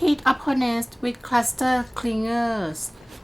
Hit opponents with cluster clingers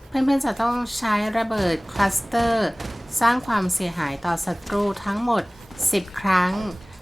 เพื่อนๆจะต้องใช้ระเบิดคลัสเตอร์ สร้างความเสียหายต่อศัตรูทั้งหมด 10 ครั้ง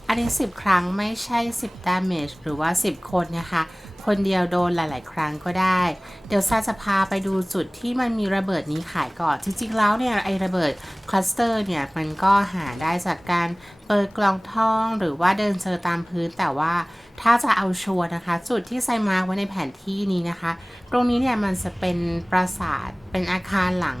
อันนี้ 10 ครั้งไม่ใช่ 10 damage หรือว่า 10 คนนะคะคนเดียวโดนหลาย ๆ ครั้งก็ได้ เดี๋ยวซาจะพาไปดูจุดที่มันมีระเบิดนี้ขายก่อน จริง ๆ แล้วเนี่ยไอระเบิดคลัสเตอร์เนี่ยมันก็หาได้จากการเปิดกล่องท่องหรือว่าเดินเจอตามพื้นแต่ว่าถ้าจะเอาชัวร์นะคะ จุดที่ไซมาร์ไว้ในแผนที่นี้นะคะ ตรงนี้เนี่ยมันจะเป็นปราสาทเป็นอาคารหลัง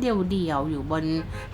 เดี่ยวๆอยู่บน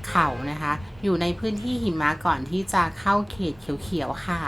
เขานะคะ อยู่ในพื้นที่หิมะก่อนที่จะเข้าเขตเขียวๆค่ะ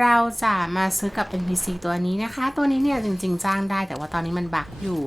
เราจะมาซื้อกับ NPC ตัวนี้นะคะ ตัวนี้เนี่ยจริงๆจ้างได้ แต่ว่าตอนนี้มันบักอยู่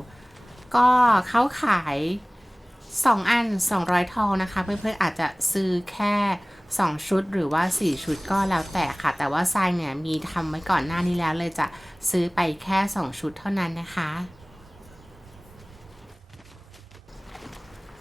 ก็เขาขาย 2 อัน 200 ทองนะคะ เพื่อนๆอาจจะซื้อแค่ 2 ชุดหรือว่า 4 ชุดก็แล้วแต่ค่ะ แต่ว่าทรายเนี่ยมีทำไว้ก่อนหน้านี้แล้วเลยจะซื้อไปแค่ 2 ชุดเท่านั้นนะคะ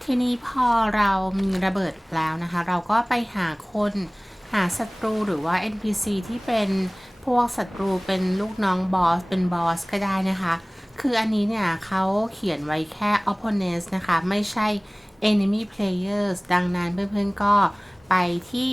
ทีนี้พอเรามีระเบิดแล้วนะคะ เราก็ไปหาคน หาศัตรูหรือว่า NPC ที่เป็นพวกศัตรูเป็นลูกน้องบอส เป็นบอสก็ได้นะคะ คืออันนี้เนี่ยเขาเขียนไว้แค่ opponents นะคะ ไม่ใช่ enemy players ดังนั้นเพื่อนๆก็ไปที่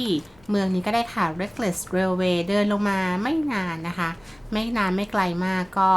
เมืองนี้ก็ได้ค่ะ Reckless Railway เดินลงมาไม่นานนะคะ ไม่นานไม่ไกลมากก็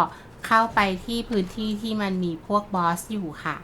เข้าไปที่พื้นที่ที่มันมีพวกบอสอยู่ค่ะ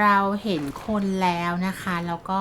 เราเห็นคนแล้วนะคะ แล้วก็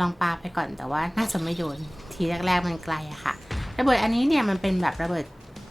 ลองปาไปก่อนแต่ว่าน่าจะไม่โดนทีแรกๆมันไกลอะค่ะ ระเบิดอันนี้เนี่ยมันเป็นแบบระเบิด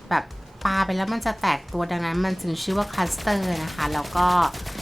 แบบปาไปแล้วมันจะแตกตัวดังนั้นมันจึงชื่อว่าคลัสเตอร์นะคะ แล้วก็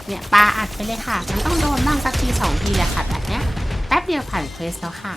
เนี่ยปาอัดไปเลยค่ะ มันต้องโดนบ้างสักทีสองทีแหละค่ะแบบเนี้ยแป๊บเดียวผ่านเควสแล้วค่ะ